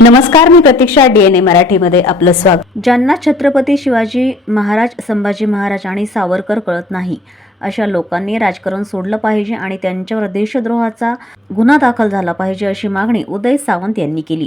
नमस्कार मी प्रतीक्षा डीएनए मराठीमध्ये आपलं स्वागत. ज्यांना छत्रपती शिवाजी महाराज संभाजी महाराज आणि सावरकर कळत नाही अशा लोकांनी राजकारण सोडलं पाहिजे आणि त्यांच्यावर देशद्रोहाचा गुन्हा दाखल झाला पाहिजे अशी मागणी उदय सावंत यांनी केली.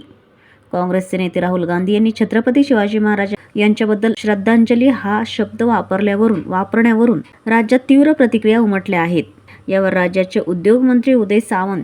काँग्रेसचे नेते राहुल गांधी यांनी छत्रपती शिवाजी महाराज यांच्याबद्दल श्रद्धांजली हा शब्द वापरल्यावरून वापरण्यावरून राज्यात तीव्र प्रतिक्रिया उमटल्या आहेत. यावर राज्याचे उद्योगमंत्री उदय सावंत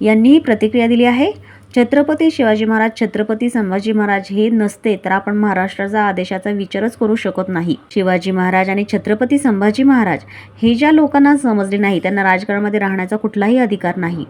यांनीही प्रतिक्रिया दिली आहे. छत्रपती शिवाजी महाराज छत्रपती संभाजी महाराज हे नसते तर आपण महाराष्ट्राचा आदेशाचा विचारच करू शकत नाही. शिवाजी महाराज आणि छत्रपती संभाजी महाराज हे ज्या लोकांना समजले नाही त्यांना राजकारणामध्ये राहण्याचा कुठलाही अधिकार नाही.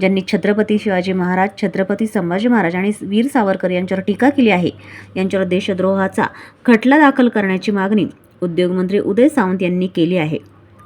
ज्यांनी छत्रपती शिवाजी महाराज छत्रपती संभाजी महाराज आणि वीर सावरकर यांच्यावर टीका केली आहे यांच्यावर देशद्रोहाचा खटला दाखल करण्याची मागणी उद्योगमंत्री उदय सावंत यांनी केली आहे.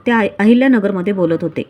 ते अहिल्यानगरमध्ये बोलत होते.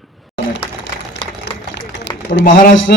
पण महाराष्ट्र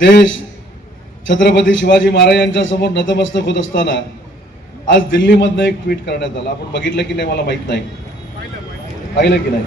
देश छत्रपती शिवाजी महाराजांच्या समोर नतमस्तक होत असताना आज दिल्लीमधनं एक ट्विट करण्यात आलं. आपण बघितलं की नाही मला माहीत नाही. पाहिलं की नाही?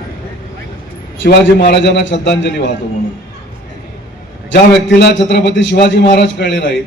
शिवाजी महाराजांना श्रद्धांजली वाहतो म्हणून. ज्या व्यक्तीला छत्रपती शिवाजी महाराज कळले नाहीत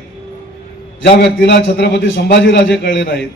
ज्या व्यक्तीला छत्रपती संभाजीराजे कळले नाहीत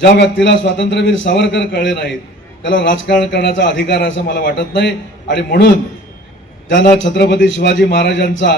ज्या व्यक्तीला स्वातंत्र्यवीर सावरकर कळले नाहीत त्याला राजकारण करण्याचा अधिकार असं मला वाटत नाही. आणि म्हणून ज्यांना छत्रपती शिवाजी महाराजांचा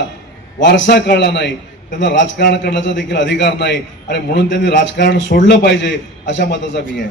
वारसा कळला नाही त्यांना राजकारण करण्याचा देखील अधिकार नाही आणि म्हणून त्यांनी राजकारण सोडलं पाहिजे अशा मताचा मी आहे.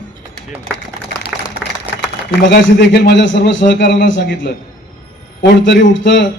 मी मगाशी देखील माझ्या सर्व सहकाऱ्यांना सांगितलं कोणतरी उठतं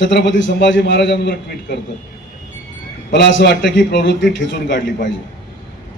छत्रपती संभाजी महाराजांवर ट्विट करतं. मला असं वाटतं की प्रवृत्ती ठेचून काढली पाहिजे.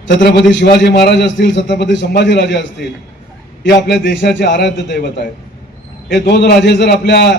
छत्रपती शिवाजी महाराज असतील छत्रपती संभाजीराजे असतील हे आपल्या देशाचे आराध्य दैवत आहेत. हे दोन राजे जर आपल्या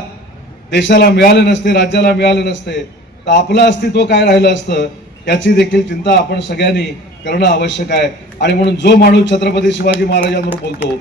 देशाला मिळाले नसते राज्याला मिळाले नसते तर आपलं अस्तित्व काय राहिलं असतं याची देखील चिंता आपण सगळ्यांनी करणं आवश्यक आहे. आणि म्हणून जो माणूस छत्रपती शिवाजी महाराजांवर बोलतो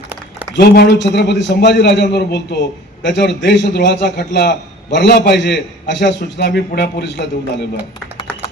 जो माणूस छत्रपती संभाजी राजांवर बोलतो त्याच्यावर देशद्रोहाचा खटला भरला पाहिजे अशा सूचना मी पुण्या पोलिसला देऊन आलेलो आहे.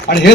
आणि हे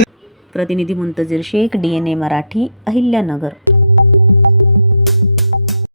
प्रतिनिधी Muntazir Shaikh D N A Marathi Ahilyanagar.